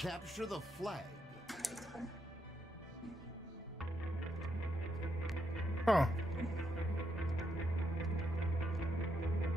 Capture the flag. Huh.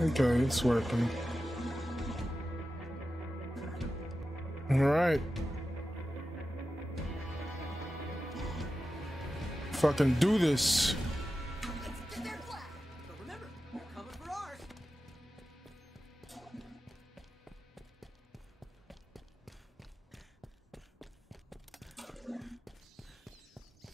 Okay, it's working. All right. Fucking do this.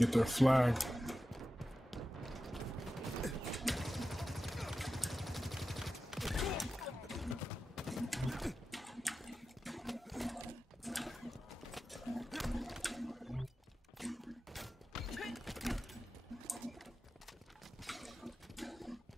Get their flag.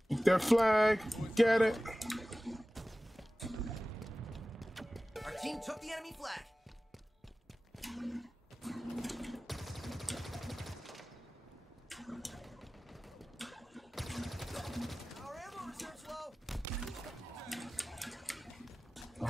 Get their flag. Get it. Our team took the enemy flag. Our ammo reserve's low.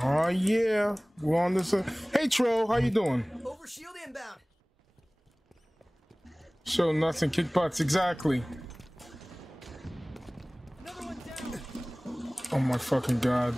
Oh yeah. We're on this. Uh... Hey Tro, how you doing? Over shield inbound. Show nothing, kick butts, exactly. Another one down. Oh my fucking god.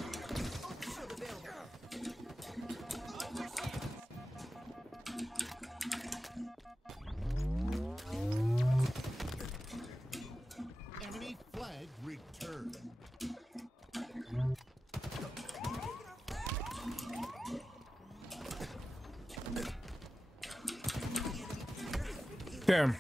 Damn.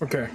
Okay.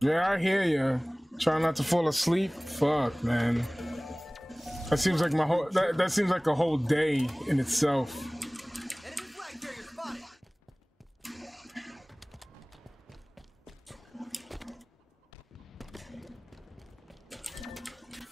Yeah, I hear you. Try not to fall asleep. Fuck, man. That seems like my whole. That, that seems like a whole day in itself. Flag.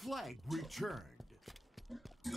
Flag returned.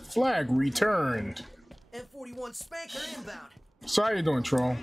Flag returned. M41 spanker inbound. So how you doing, troll?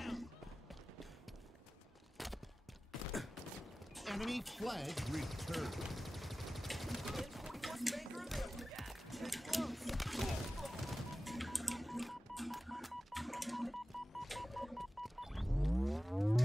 Enemy flag returned. M41 spanker available. Check close.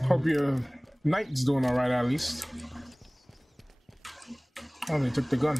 Hope your knight's doing alright at least. Oh, they took the gun.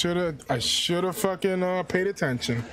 Should have, I should have fucking uh, paid attention.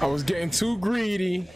I was getting too greedy.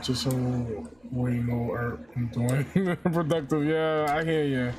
Just so way more I'm doing productive. Yeah, I hear you.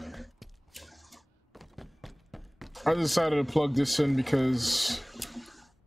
I decided to plug this in because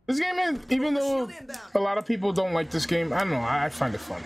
this game is, even though a lot of people don't like this game, I don't know, I, I find it fun.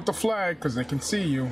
With the flag because they can see you.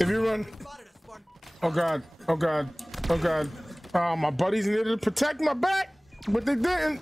If you run, Spotted us, Spartan. oh god, oh god, oh god. Uh, my buddies needed to protect my back, but they didn't.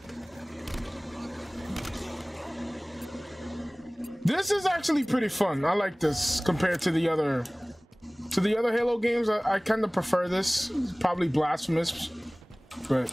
This is actually pretty fun. I like this compared to the other to the other Halo games. I, I kind of prefer this. It's probably blasphemous, but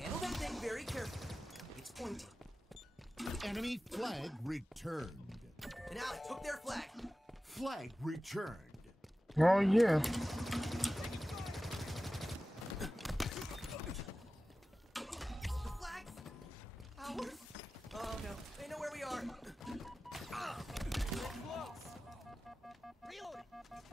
Handle that thing very carefully. Enemy flag returned. An ally took their flag. Flag returned. Oh yeah. The flags? Ours? Oh no, they know where we are.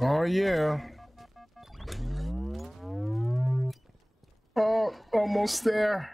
Oh yeah. Oh, almost there.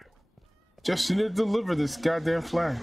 Just need to deliver this goddamn flag.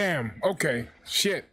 Damn. Okay. Shit.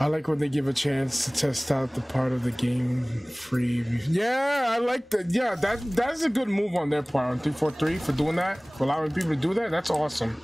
I like when they give a chance to test out the part of the game free. Yeah, I like that. Yeah, that that's a good move on their part on 343 for doing that, for allowing people to do that. That's awesome.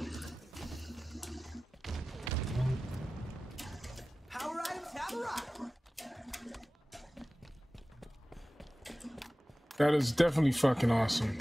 Power items have arrived. That is definitely fucking awesome.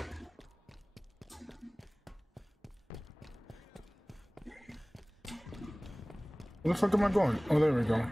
Where the fuck am I going? Oh, there we go.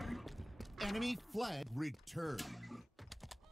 Enemy flag returned.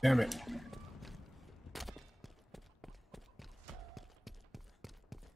Damn it.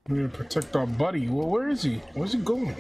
We need to protect our buddy. Well, where is he? Where's he going?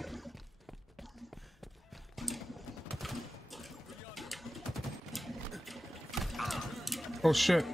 Oh shit.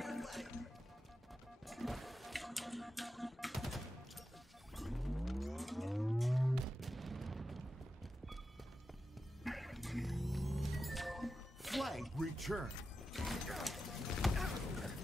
Returned.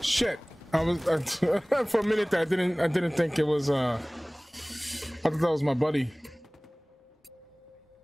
Shit. I was for a minute I didn't I didn't think it was uh I thought that was my buddy.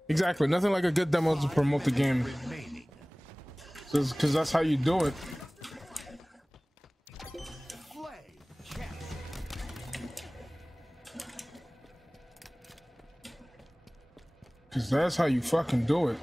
Exactly. Nothing like a good demo to promote the game. Because that's how you do it. Because that's how you fucking do it.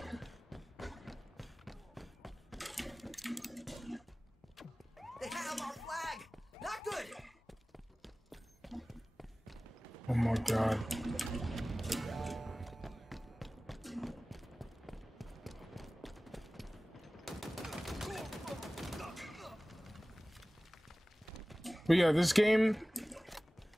But yeah, this game,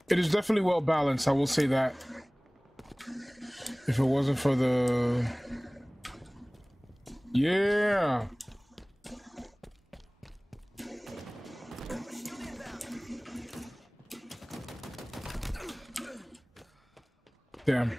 it is definitely well balanced. I will say that. If it wasn't for the, yeah, damn.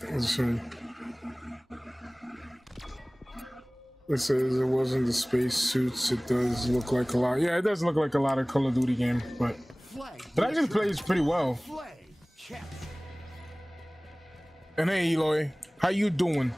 Let's It says it wasn't the space suits. It does look like a lot. Yeah, it does look like a lot of Call of Duty game, but actually returned. plays pretty well. And hey, Eloy, how you doing?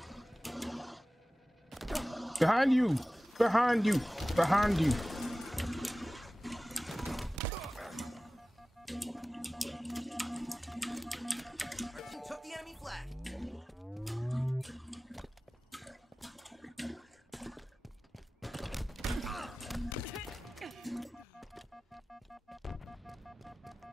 Behind you, behind you, behind you.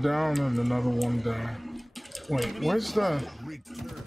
Down and another one down. Wait, where's the? Returned.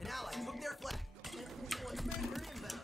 An ally took their flag. M41 Spanker inbound.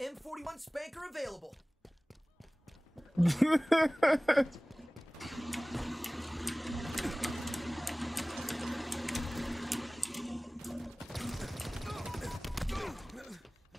M41 Spanker available.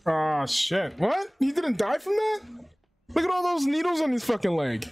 Ah, shit. What? He didn't die from that? Look at all those needles on his fucking leg.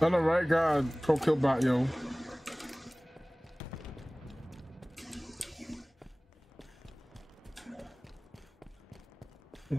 On the right guard, pro kill bot, yo.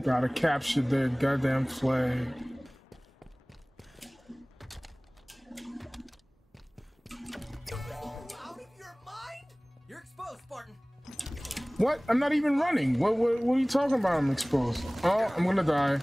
Gotta capture their goddamn flag. I'm not even running. What, what, what are you talking about? I'm exposed. Oh, I'm gonna die.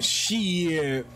Shit.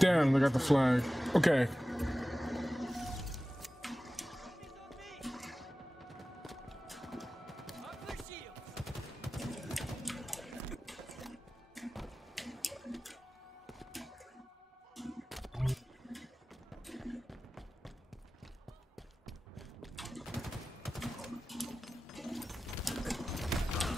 Damn, they got the flag. Okay.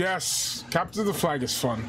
Yes, capture the flag is fun.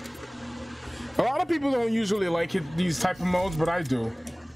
A lot of people don't usually like it, these type of modes, but I do.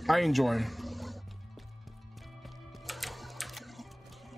I enjoy them.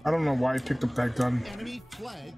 I don't know why I picked up that gun. Enemy flag.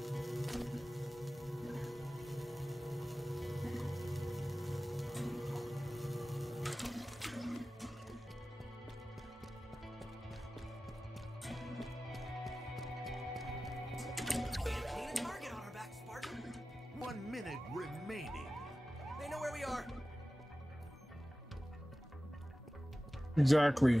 Exactly.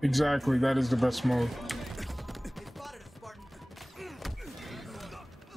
Exactly, that is the best mode. They spotted us, Spartan.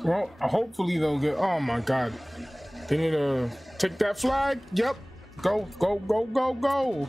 Well, hopefully they'll get. Oh my god. They need to take that flag. Yep. Go, go, go, go, go.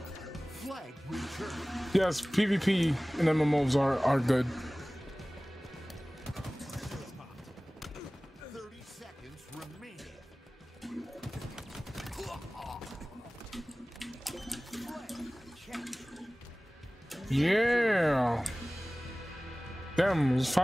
Yes, PvP and MMOs are, are good.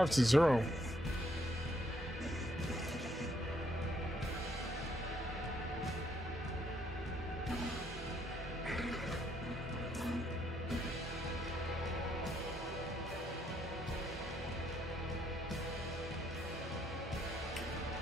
It to zero.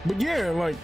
But yeah, like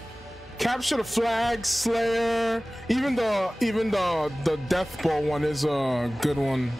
capture the flag, Slayer. Even the even the the Death Ball one is a good one.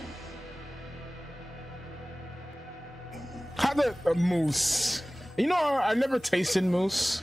Moose? You know, I, never tasted moose.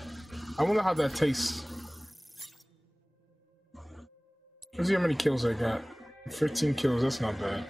I wonder how that tastes. Let's see how many kills I got. 15 kills, that's not bad.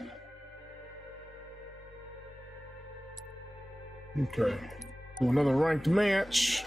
Okay. Do another ranked match.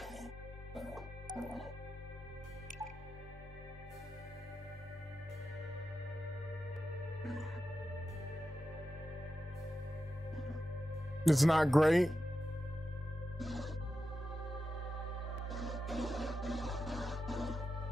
It's not great.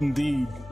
Indeed.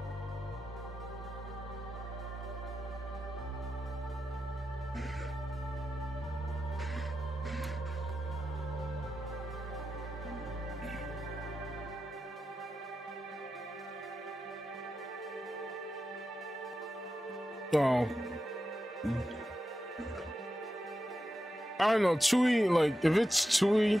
Chewy, like, if it's chewy,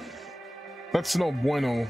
that's no bueno.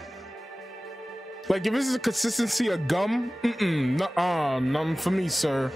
Like, if this is a consistency of gum, mm-mm, nuh-uh, none for me, sir.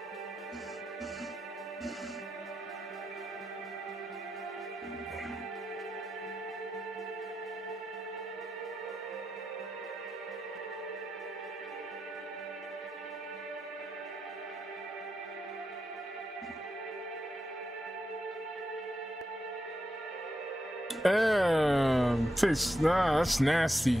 Um, nah, that's nasty.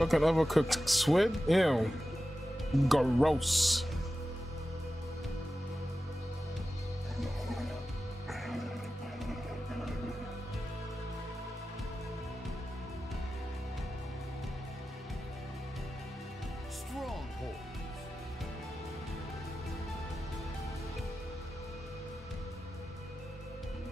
At overcooked squid. Ew. Gross.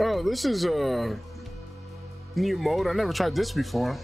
Oh, this is a new mode. I never tried this before.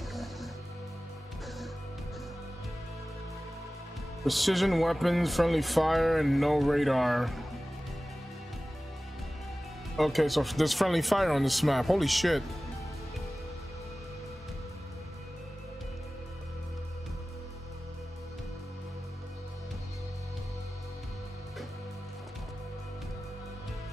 Precision weapons, friendly fire, and no radar. Okay, so there's friendly fire on this map. Holy shit.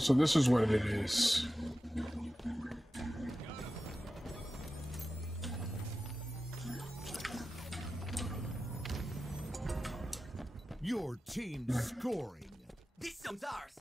So this is what it is. Your team scoring. This zone's ours.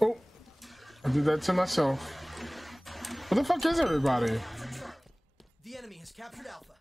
Oh, I did that to myself. Where the fuck is everybody? The enemy has captured Alpha.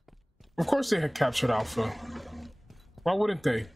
Of course they had captured Alpha. Why wouldn't they?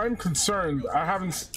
I'm concerned. I haven't.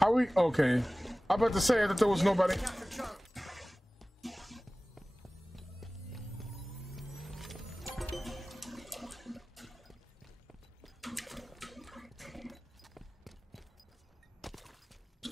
How we? Okay. I'm about to say that there was nobody.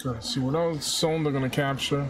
Gotta see what else zone they're gonna capture.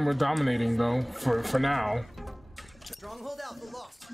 Then we're dominating though, for for now. Stronghold Alpha lost.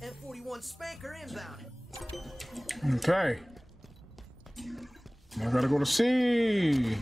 M41 Spanker inbound. Okay. I gotta go to C.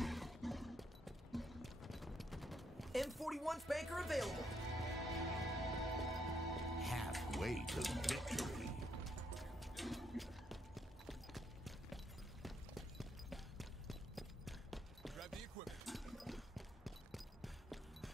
Halfway to victory.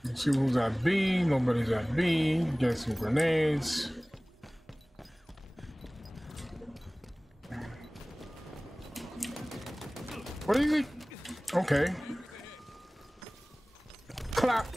Let's see who's at B. Nobody's at B. Get some grenades. What is he? Okay. Clap.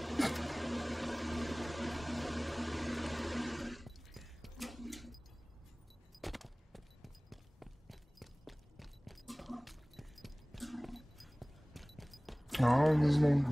Oh, there's no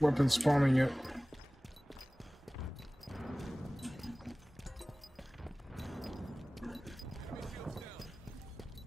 weapon spawning yet.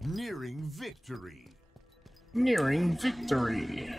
Nearing victory. Nearing victory.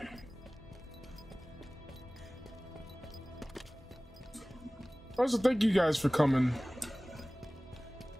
Also, thank you guys for coming.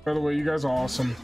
By the way, you guys are awesome.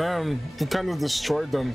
Damn, we kind of destroyed them.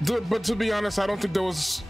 But to be honest, I don't think there was.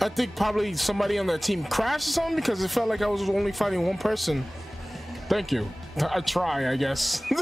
I think probably somebody on their team crashed or something because it felt like I was only fighting one person. Thank you. I try, I guess.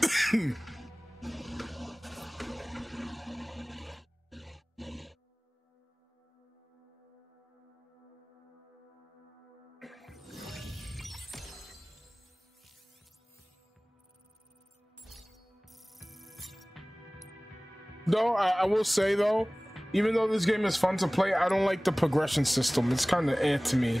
Though I, I will say though, even though this game is fun to play, I don't like the progression system. It's kind of eh to me.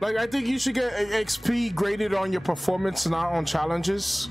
Like I think you should get XP graded on your performance, not on challenges.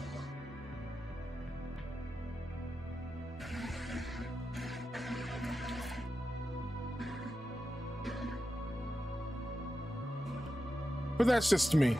But that's just me.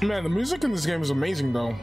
Man, the music in this game is amazing, though.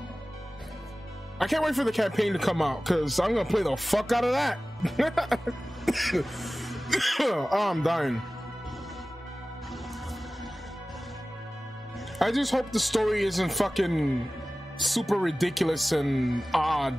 I can't wait for the campaign to come out because I'm gonna play the fuck out of that. oh, I'm dying. I just hope the story isn't fucking super ridiculous and odd.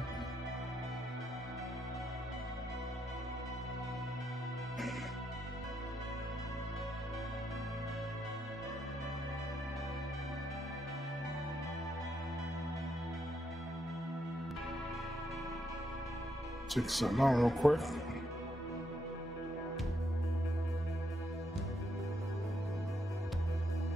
Check something out real quick.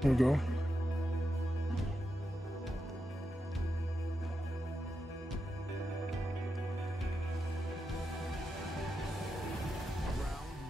Here we go. Round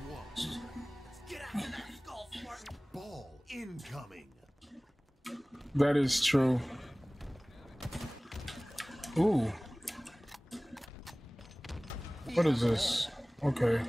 one. Get after that skull, Spartan. Ball incoming. That is true. Ooh. What is this? Okay.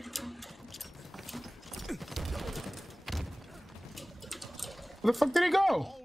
Where the fuck did he go?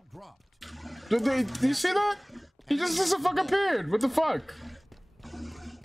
Did they? Did you see that? He just just fucking appeared. What the fuck?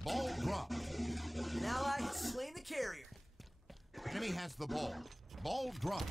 Ball dropped. An ally has slain the carrier. Enemy has the ball. Ball dropped.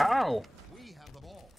Ow. We have the ball.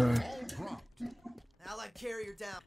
Dropped. Allied carrier down.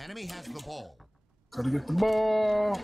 Enemy has the ball. Gotta get the ball.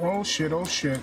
Oh shit, oh shit.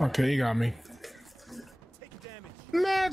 Okay, you got me.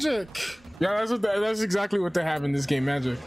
Magic! Yeah, that's what the, that's exactly what they have in this game, magic.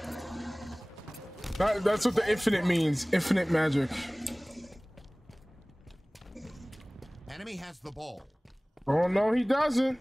That, that's what the infinite means. Infinite magic. Enemy has the ball. Oh no, he doesn't.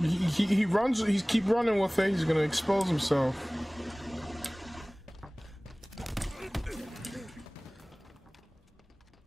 He, he, he runs. He keep running with it. He's gonna expose himself.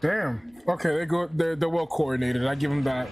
Damn. Okay, they go. They're they're well coordinated. I give him that.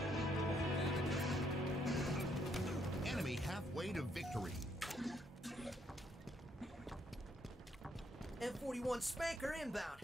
Inbound.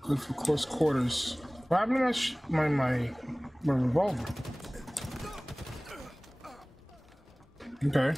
Good for close quarters. What happened to my my my revolver? Okay.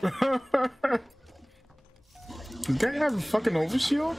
Does guy have a fucking overshield?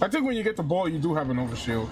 I think when you get the ball, you do have an overshield.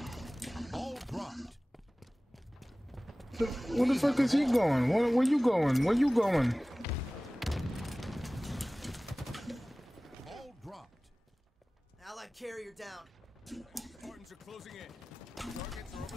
Ball dropped. Where the fuck is he going? Where, where you going? Where you going? Ball dropped. Allied carrier down. Spartans are closing in. Targets are over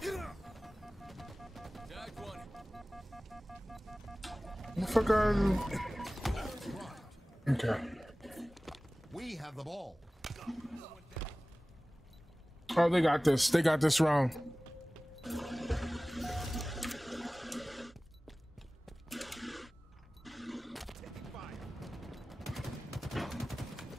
there. Tagged one. Where the fuck are you? Okay. We have the ball. Oh, they got this. They got this round.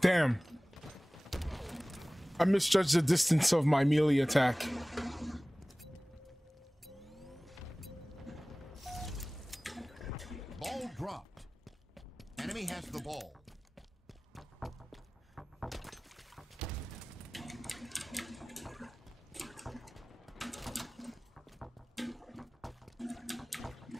Damn. I misjudged the distance of my melee attack.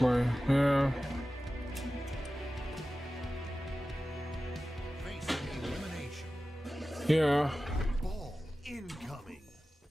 Play. Yeah. Yeah. Ball incoming.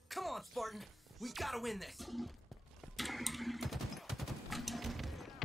Come on, Spartan. We gotta win this.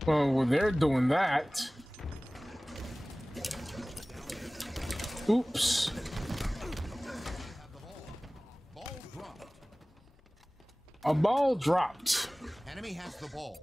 Well, well, they're doing that. Oops. A ball dropped. Enemy has the ball.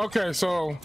Okay, so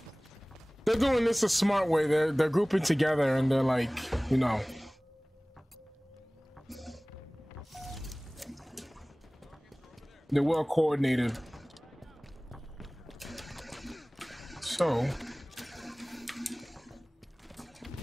they're doing this a smart way. They're they're grouping together and they're like, you know. They're well coordinated. So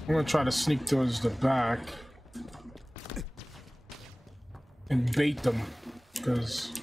I'm gonna try to sneak towards the back. and bait them, because.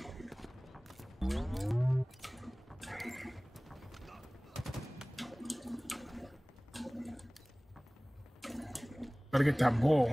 Gotta get that ball.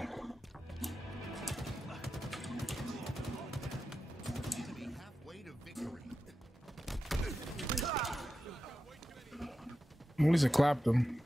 At least it clapped them.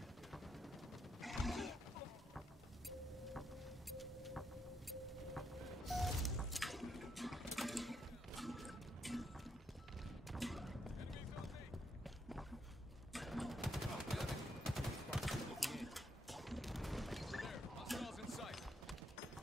Hostiles in sight.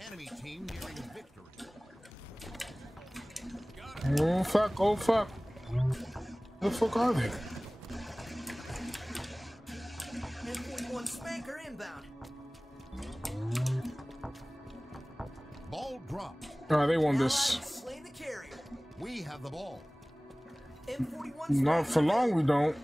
Enemy team nearing victory. Oh fuck, oh fuck. Where the fuck are they? M41 Spanker inbound. Ball dropped. Oh, they won this. the. We have the ball. Not for long, we don't.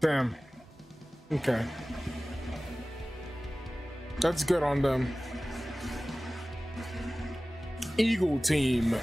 Damn. Okay. That's good on them. Eagle team.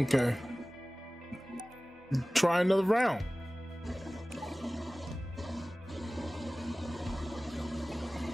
Okay. Try another round.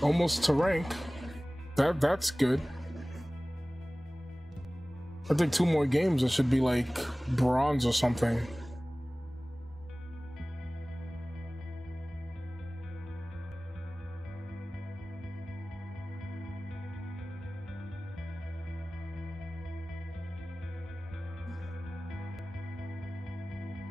Almost to rank. That that's good. I think two more games it should be like bronze or something.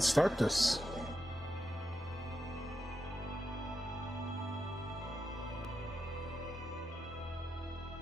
Let's start this.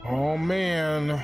Oh man.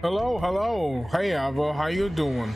Hello, hello. Hey Ava, how you doing?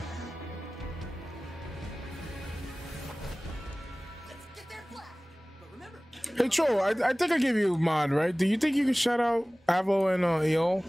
Hey Troll, I, I think I gave you a mod, right? Do you think you can shout out Avo and uh, Eo?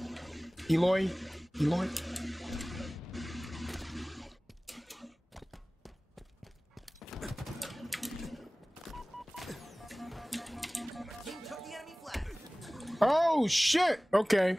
Eloy? Eloy? team took the enemy flag. Oh shit! Okay.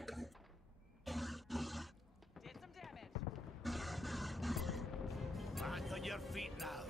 Did some damage. Back on your feet now.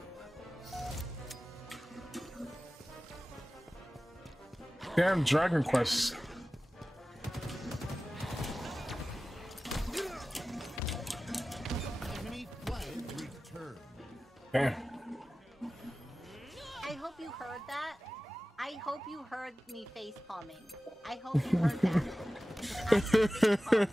Damn Dragon Quest.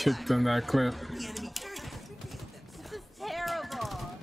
Kicked in that clip. The enemy carrier has been beaten. This is terrible.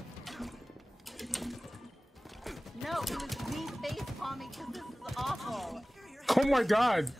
No, it was me face palming because this is awful. Oh my god!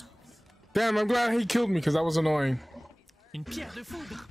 Damn, I'm glad he killed me because that was annoying. Une pierre de foudre.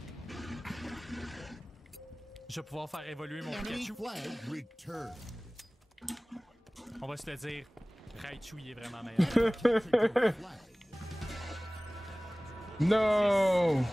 Je vais pouvoir faire évoluer mon Pikachu. On va se le dire. Raichu, il est vraiment meilleur. Flag. No.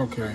Okay.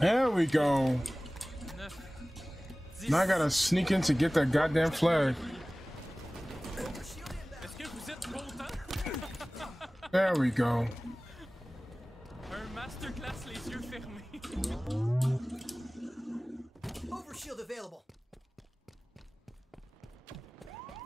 There we go. Now I gotta sneak in to get that goddamn flag. There we go. Un masterclass les yeux fermés. Overshield available.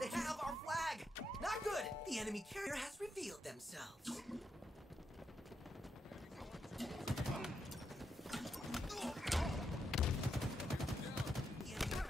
They have our flag. Not good. The enemy carrier has revealed themselves.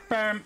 Bam.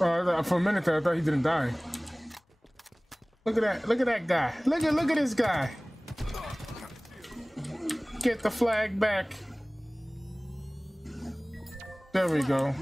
Oh, I thought- for a minute there, I thought he didn't die. Look at that! Look at that guy! Look at look at this guy! Get the flag back. There we go.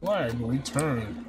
Flag return.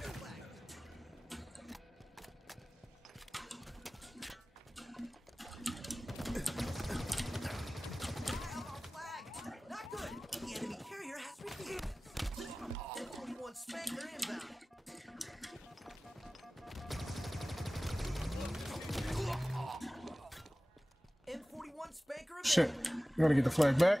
Shit. available. Gotta get the flag back.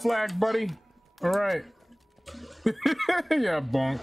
Flag, buddy. All right. yeah, bonk.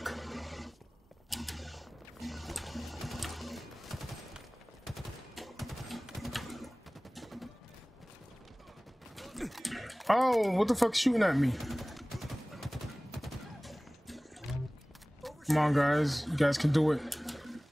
Oh, what the fuck's shooting at me? Come on, guys. You guys can do it.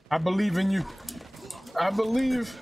I believe in you. I believe.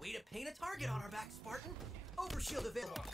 Way to paint a target on our back, Spartan. Overshield available.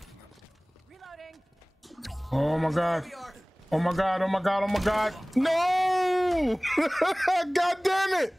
Reloading. Oh my god. Oh my god, oh my god, oh my god. No! god damn it!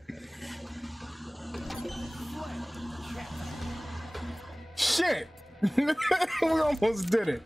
Shit! we almost did it.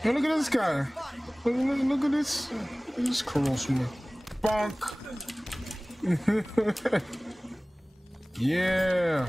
Hey, look at this guy. Look, look, look at this. This charisma. Bonk. yeah.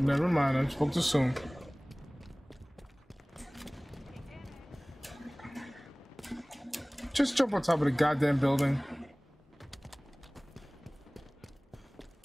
Oh, never mind. I spoke too soon. Just jump on top of the goddamn building.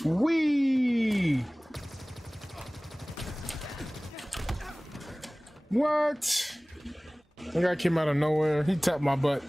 Wee! What? That guy came out of nowhere. He tapped my butt.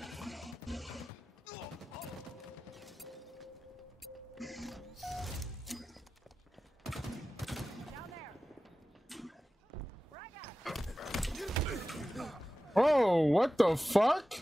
The fuck?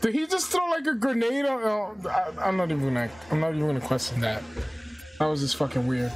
Did he just throw like a grenade on? Oh, I, I'm not even gonna. I'm not even gonna question that. That was just fucking weird.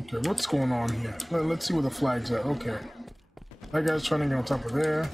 Okay, what's going on here? Let, let's see where the flag's at. Okay. That guy's trying to get on top of there.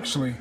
Actually,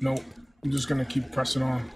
nope. I'm just gonna keep pressing on.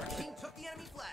Our team took the enemy flag.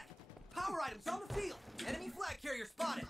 Power items on the field. Enemy flag carrier spotted.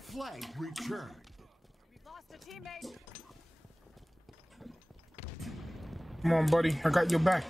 Flag returned. We've lost a teammate. Come on, buddy. I got your back.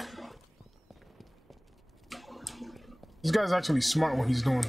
This guy's actually smart what he's doing.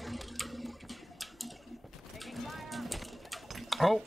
Oh,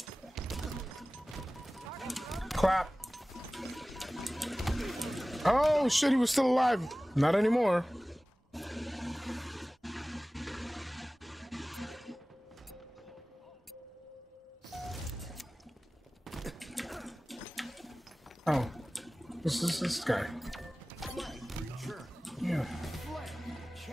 clap. Oh shit, he was still alive. Not anymore.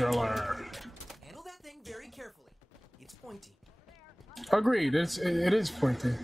Needler. Handle that thing very carefully. It's pointy. Agreed. It's it, it is pointy.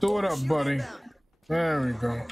Do it up, buddy. There we go.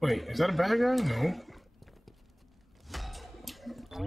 Wait, is that a bad guy? No.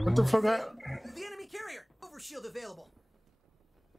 What the fuck? That, The enemy carrier. Overshield available.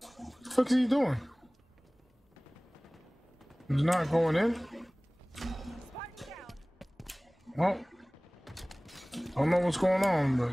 What the fuck is he doing? He's not going in. Well, I don't know what's going on, but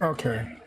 okay.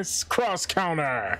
Nice cross counter.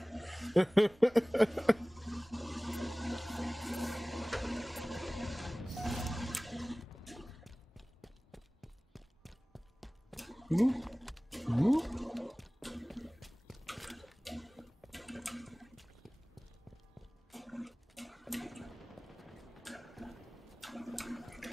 Ooh. Ooh.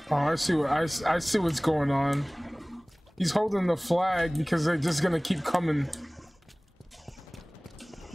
Oh, I see what I see what's going on. He's holding the flag because they're just gonna keep coming.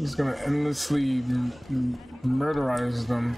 He's gonna endlessly murderize them.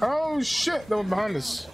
Oh shit! They were behind us.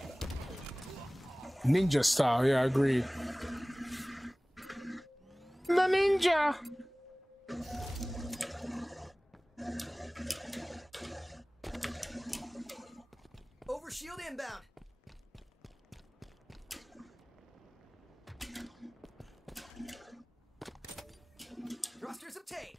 Ninja style, yeah, I agree. The ninja. Overshield inbound. Thrusters obtained.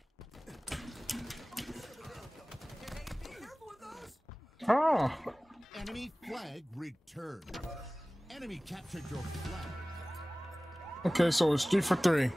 Hey, be careful with those. Oh, Enemy flag returned. Enemy captured your flag. Okay, so it's three for three.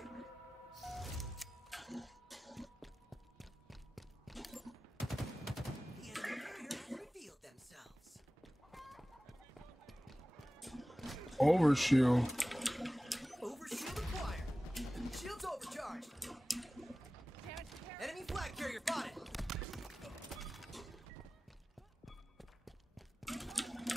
Overshield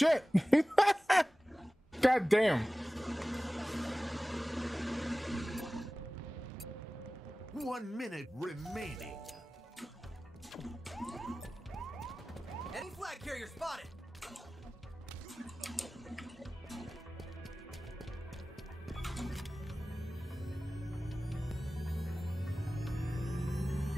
shit! God damn.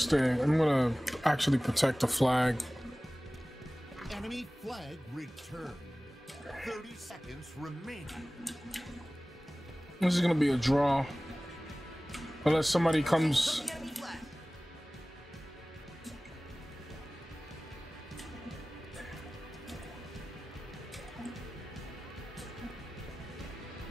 Stay. I'm gonna actually protect the flag. Enemy flag returned. 30 seconds remaining. This is gonna be a draw. Unless somebody comes.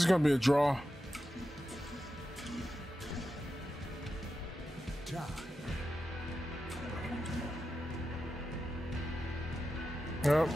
Is gonna be a draw. Yep.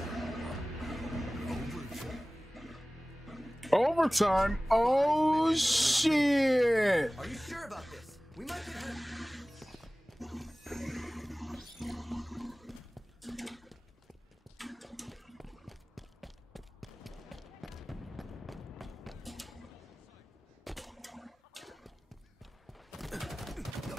Overtime. Oh shit!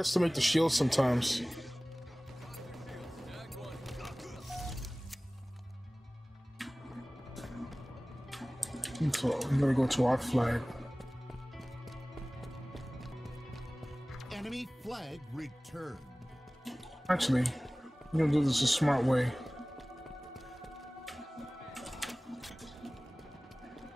I overestimate the shield sometimes. So I'm gonna go to our flag. Enemy flag returned. Actually, I'm gonna do this a smart way.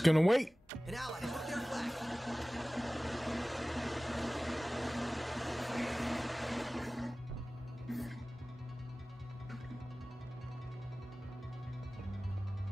Just gonna wait.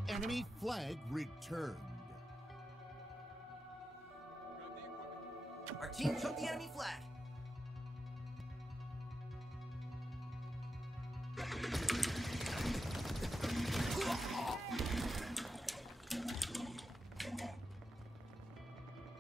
Enemy flag returned.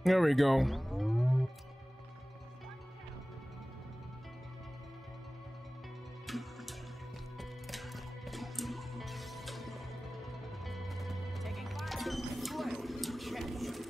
There we go.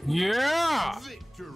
Yeah!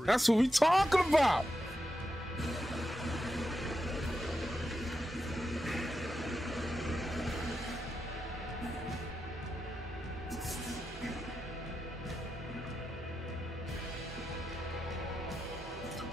That's what we talking about.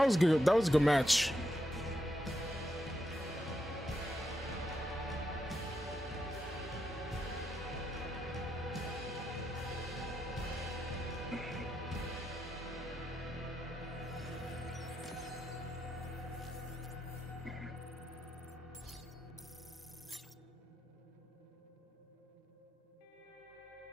That was good. That was a good match.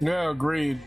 Yeah, agreed.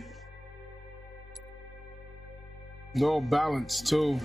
No balance too.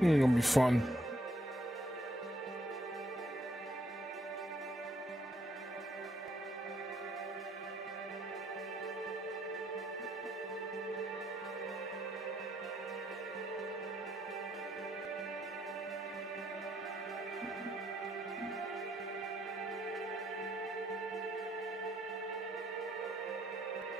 Mm, gonna be fun.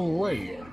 Slayer.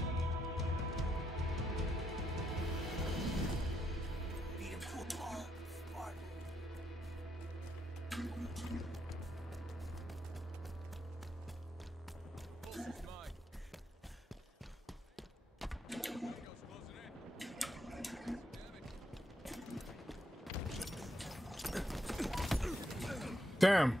Damn.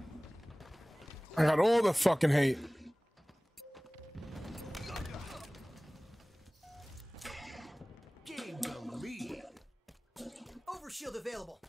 I got all the fucking hate. Gain the lead. Overshield available.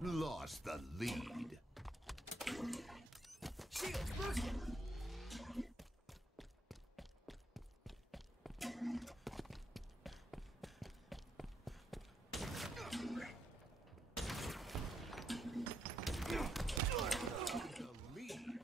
Lost the lead. Shields boosted. The lead.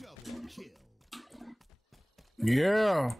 Double kill. Yeah.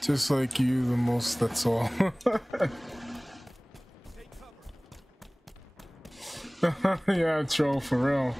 Just like you, the most, that's all. yeah, troll, for real.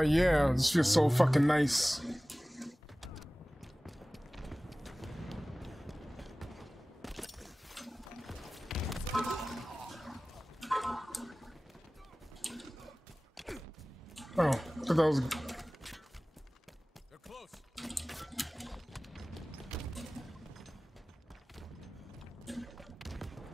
Oh yeah, this feels so fucking nice. Oh, I thought that was They're close.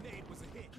Nade was a hit.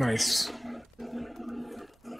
nice.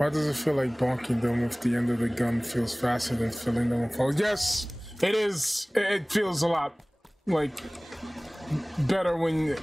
Why does it feel like bonking them if the end of the gun feels faster than filling them with holes? Yes, it is. It, it feels a lot like better when,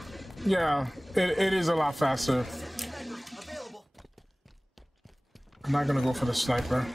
yeah, it, it is a lot faster. I'm not gonna go for the sniper.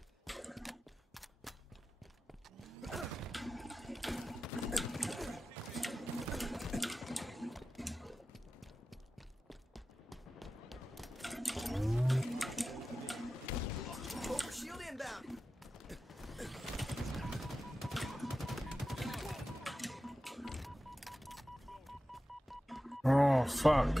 Fuck.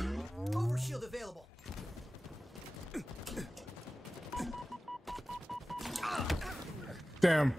Overshield available. Damn.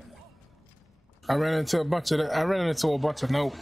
I ran into a bunch of that. I ran into a bunch of nope.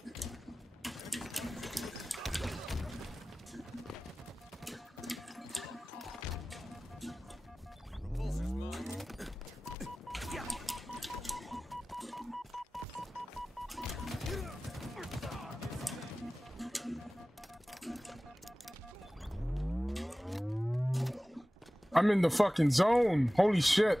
In the fucking zone. Holy shit.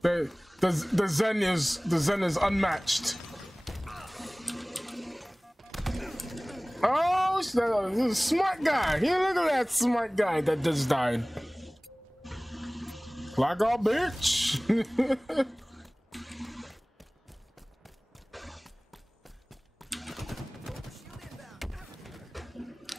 The the the Zen is the Zen is unmatched. Oh, smart guy. Here, look at that smart guy that just died. Like a bitch.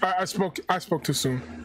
I, I spoke I spoke too soon.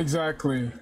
Exactly.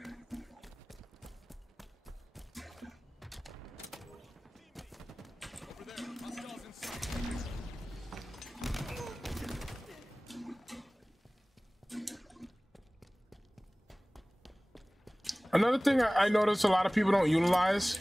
Another thing I, I notice a lot of people don't utilize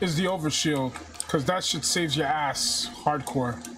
is the overshield, because that shit saves your ass hardcore.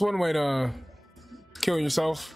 That's one way to kill yourself.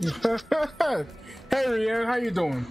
hey, Rianne, how you doing?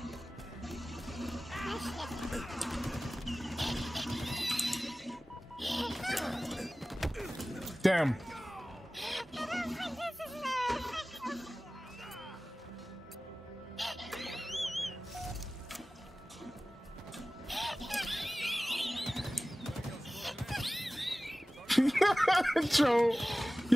Damn.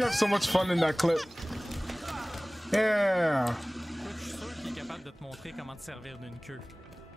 Have so much fun in that clip. Yeah. Écoute, je suis sûr qu'il est capable de te montrer comment te servir d'une queue.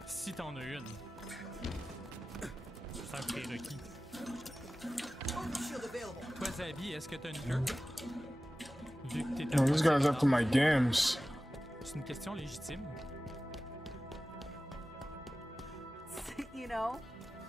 Si t'en as une. C'est un prérequis. Overshield available. Toi, Zabi, est-ce que t'as une queue? Vu que t'es Oh, this guy's after my games. C'est une question légitime. you know,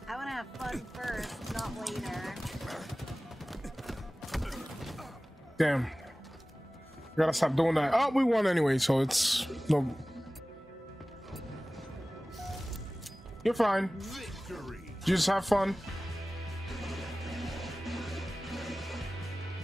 I want to have fun first, not later. Damn. Gotta stop doing that. Oh, we won anyway, so it's no. You're fine. Victory. Just have fun.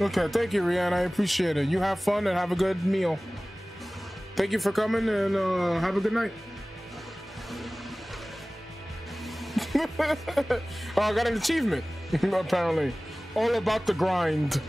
Okay, thank you, Rihanna. I appreciate it. You have fun and have a good meal. Thank you for coming and uh, have a good night. oh, I got an achievement, apparently. All about the grind.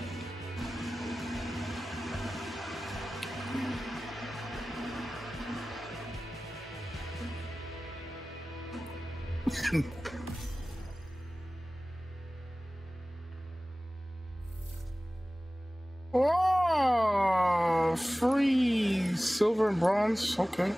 Okay.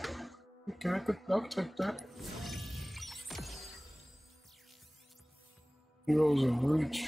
Okay, I could, I'll take that. Heroes of Reach.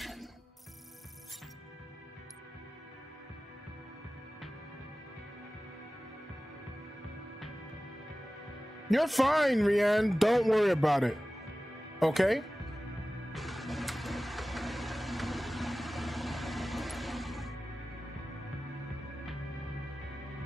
You're fine, Rianne. Don't worry about it. Okay?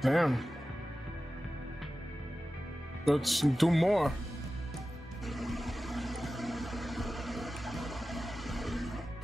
Damn. Let's do more.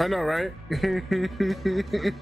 I know, right?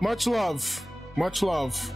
Much love. Much love.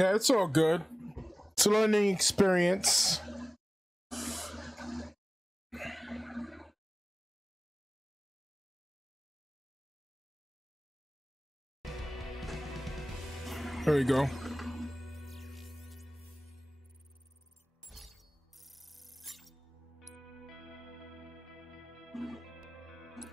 Yeah, it's all good. It's a learning experience. There we go.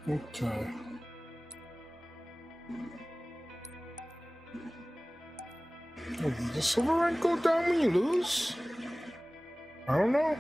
Okay. Does the silver rank go down when you lose? I don't know.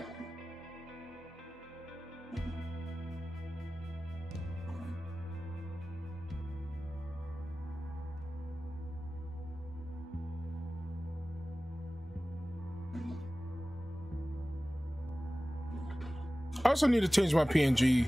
I also need to change my PNG.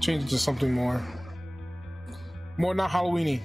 Change it to something more. More not Halloweeny.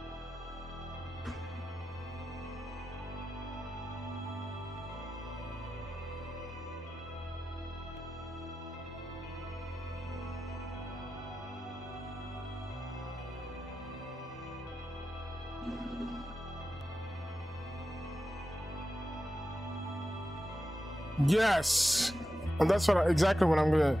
Yes, and that's what I, exactly what I'm gonna.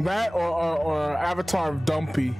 That or, or or Avatar of Dumpy.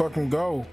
Fucking go.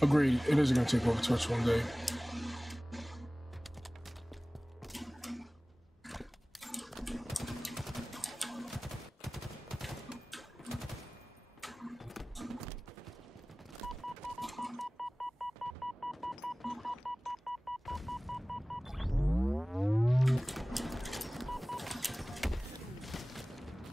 Agreed. It is gonna take over Twitch one day.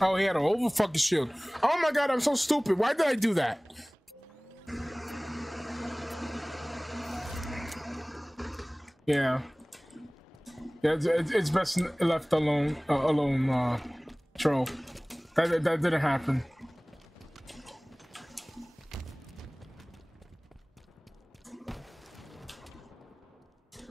Oh, he had an over fucking shield. Oh my god, I'm so stupid. Why did I do that? Yeah. Yeah, it's, best left alone, uh, alone, uh, troll. That, that didn't happen.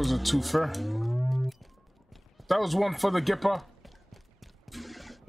Was a twofer. That was one for the Gipper.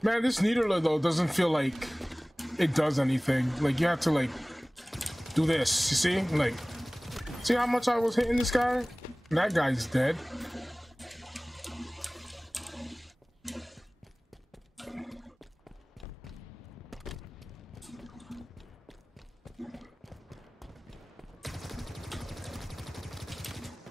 Man, this needler though doesn't feel like it does anything. Like you have to like do this. You see? Like, see how much I was hitting this guy? That guy's dead.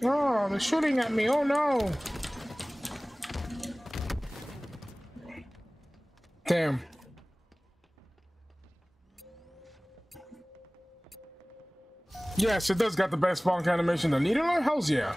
Oh, they're shooting at me. Oh no. Damn. Yes, it does got the best bonk animation. The needle hells yeah.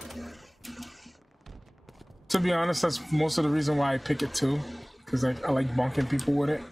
To be honest, that's most of the reason why I pick it too. Because I, I like bonking people with it.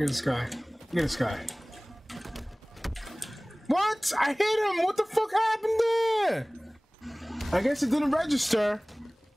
Look at this guy. Look at this guy. What? I hit him. What the fuck happened there? I guess it didn't register.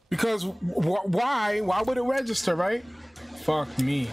Because wh why? Why would it register, right? Fuck me.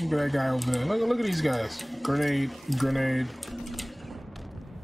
Look at that guy over there. Look, look at these guys. Grenade, grenade.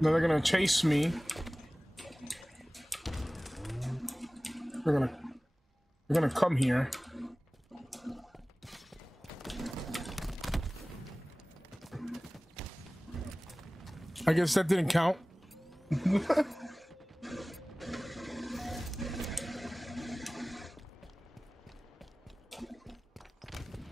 Now they're gonna chase me. They're gonna, they're gonna come here. I guess that didn't count.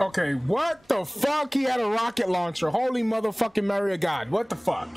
Okay, what the fuck? He had a rocket launcher. Holy motherfucking Mary of God. What the fuck?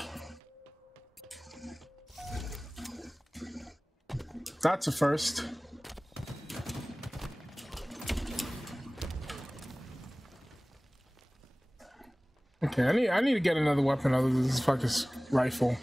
That's a first. Okay, I need I need to get another weapon other than this fucking rifle.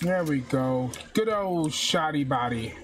There we go. Good old shoddy body.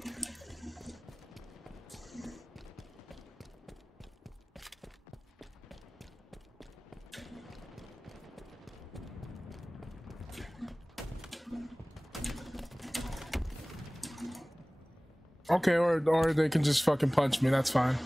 Okay, or or they can just fucking punch me. That's fine.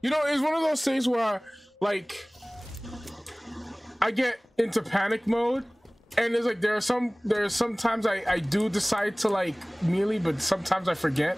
You know, it's one of those things where, like, I get into panic mode, and it's like there are some there are sometimes I I do decide to like melee, but sometimes I forget.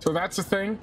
So that's the thing.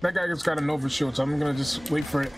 That guy just got an overshield, so I'm gonna just wait for it.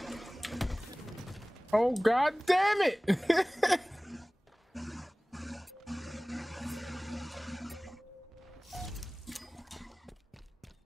Oh god damn it!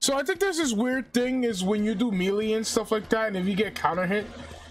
So I think there's this weird thing is when you do melee and stuff like that, and if you get counter hit,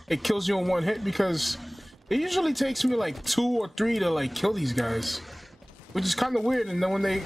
it kills you in one hit because it usually takes me like two or three to like kill these guys, which is kind of weird. And then when they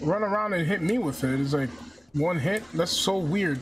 run around and hit me with it, it's like one hit. That's so weird.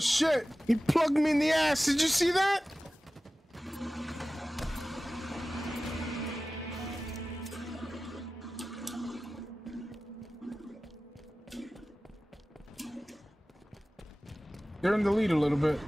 Shit! He plugged me in the ass. Did you see that? They're in the lead a little bit.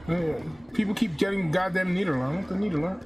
People keep getting goddamn needle. I want the needle.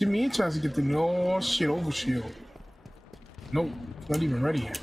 Me a chance to get the no shit over shield. Nope, not even ready yet.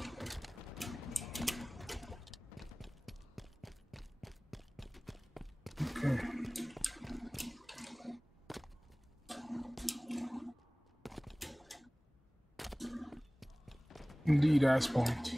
Okay. Ass bonked.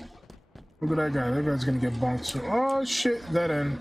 Look at that guy. That guy's gonna get soon. Oh shit, that end.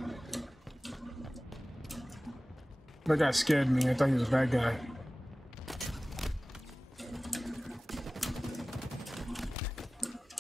That guy scared me. I thought he was a bad guy.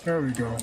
There we go.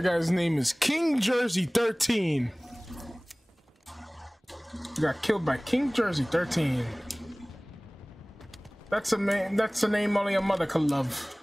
That guy's name is King Jersey 13. He got killed by King Jersey 13. That's a man. That's a name only a mother could love.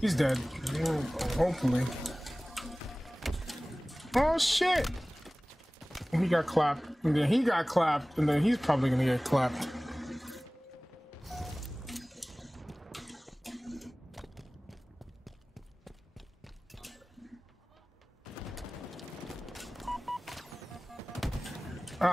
He's dead. Hopefully. Oh shit! He got clapped, and then he got clapped, and then he's probably gonna get clapped.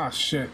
Ah shit.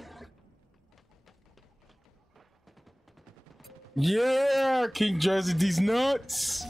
Yeah, King Jersey, these nuts.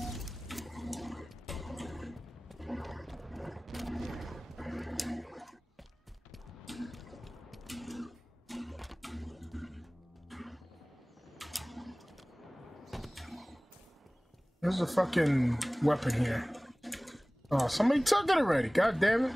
There's a fucking weapon here. Oh, somebody took it already. God damn it.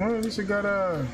Well, at least I got a.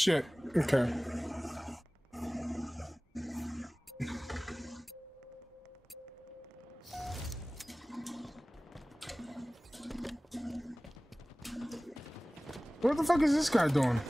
shit. Okay. What the fuck is this guy doing?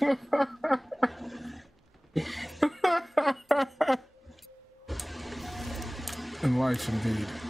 Indeed.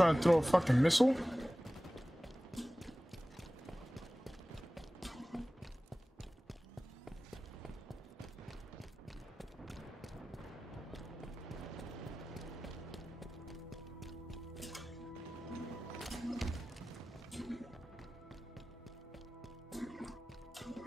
I'm gonna throw a fucking missile.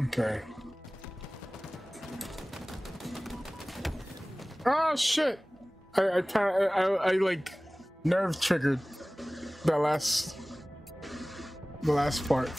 Okay. Oh shit! I I I, I, I like nerve triggered that last the last part.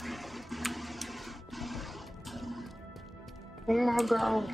Oh my god.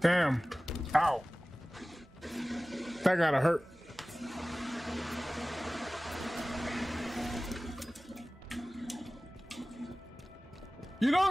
Damn. Ow. That gotta hurt.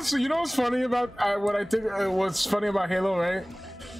So you know what's funny about uh, what I think uh, what's funny about Halo, right?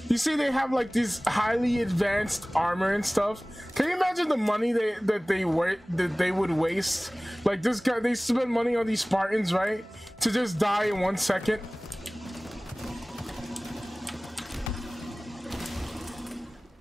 You see, they have like these highly advanced armor and stuff. Can you imagine the money they that they wa- that they would waste? Like this guy, they spend money on these Spartans, right? To just die in one second.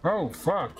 Oh fuck!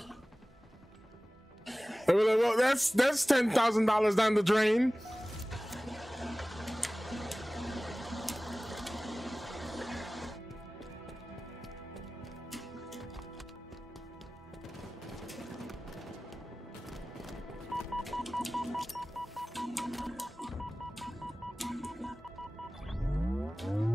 Were like, well, that's that's ten thousand dollars down the drain.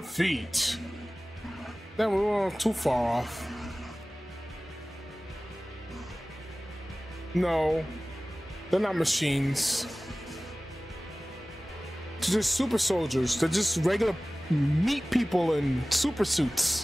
Defeat. Then we weren't too far off. No, they're not machines. They're just super soldiers. They're just regular meat people in super suits.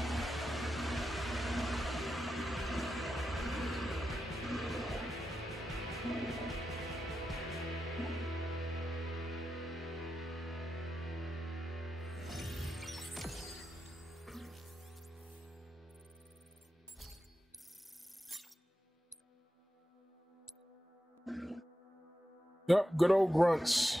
Good old grunts.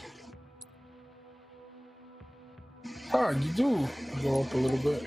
Ah, you do go up a little bit.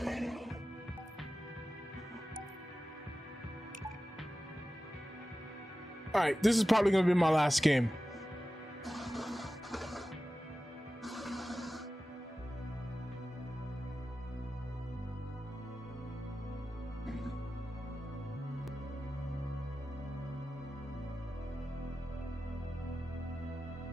Alright, this is probably gonna be my last game.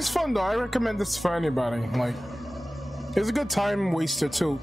Is fun though. I recommend this for anybody. Like, it's a good time waster too.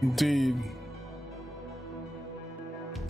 Indeed.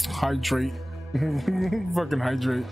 Hydrate. Fucking hydrate.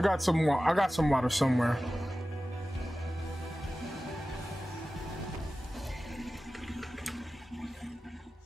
I got some wa- I got some water somewhere.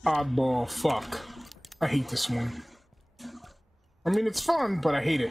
Oddball, fuck. I hate this one. I mean, it's fun, but I hate it.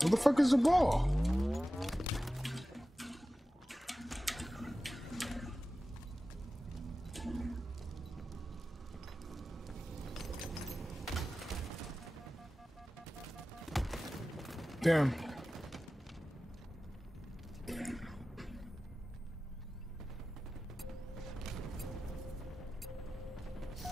Where the fuck is the ball? Damn.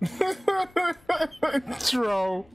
Tro.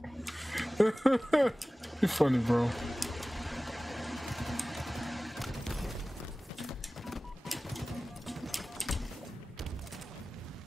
You're funny, bro.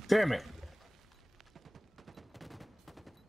Damn it.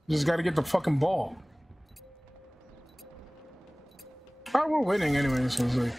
Just gotta get the fucking ball. Oh, we're winning anyway, so it's like.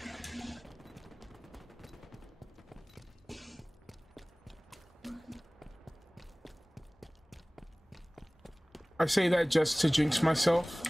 I say that just to jinx myself.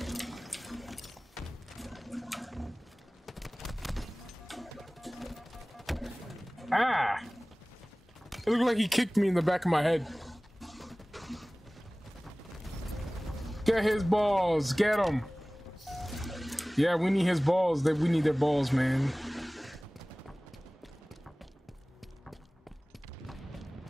Ah! It looked like he kicked me in the back of my head. Get his balls! Get him! Yeah, we need his balls. We need their balls, man.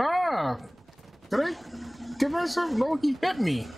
Ah! Did I myself? No, he hit me.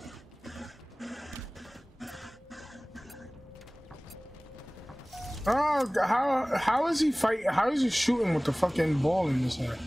Oh, how how is he fight? How is he shooting with the fucking ball in his hand?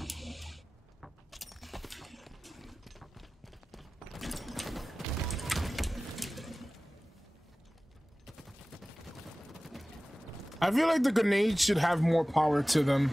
I feel like the grenades should have more power to them.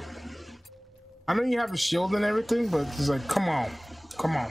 I know you have a shield and everything, but it's like, come on, come on.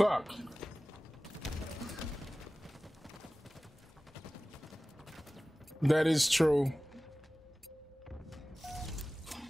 Fuck. That is true.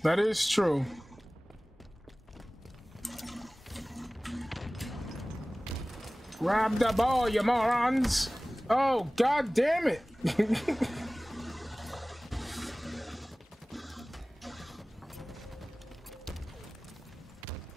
That is true. Grab the ball, you morons! Oh, god damn it!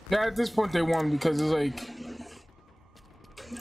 yeah, at this point they won because it's like...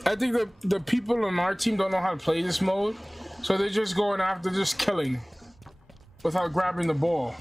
I think the, the people on our team don't know how to play this mode, so they're just going after just killing without grabbing the ball.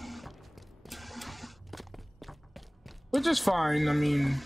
Which is fine, I mean...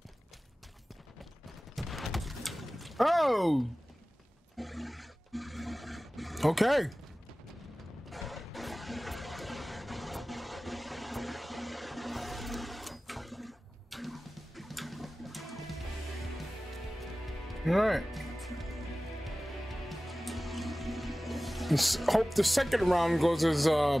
the second round goes as uh,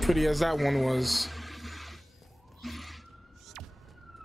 pretty as that one was.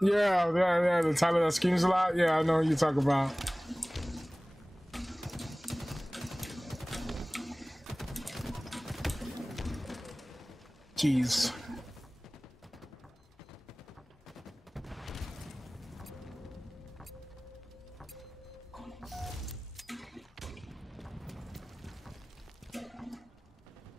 Yeah, yeah, yeah. The Tyler that schemes a lot. Yeah, I know what you talk about. Jeez.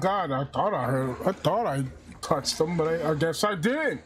God, I thought I heard, I thought I touched them, but I, I guess I did.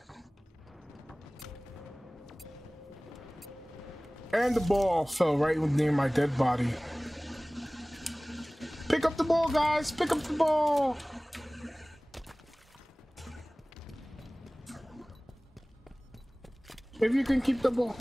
And the ball fell right near my dead body. Pick up the ball, guys! Pick up the ball! If you can keep the ball.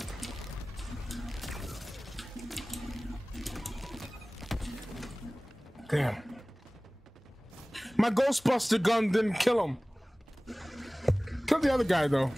Damn. My Ghostbuster gun didn't kill him. Killed the other guy though.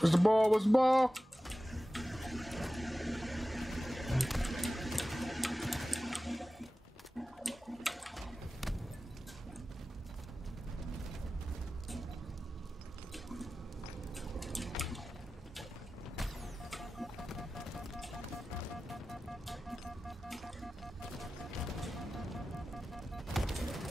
Where's the ball? Where's the ball?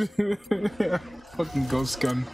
Fucking ghost gun.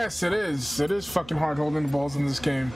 Yes, it is. It is fucking hard holding the balls in this game.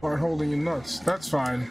Hard holding your nuts. That's fine.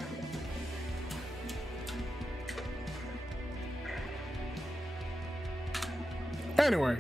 Anyway.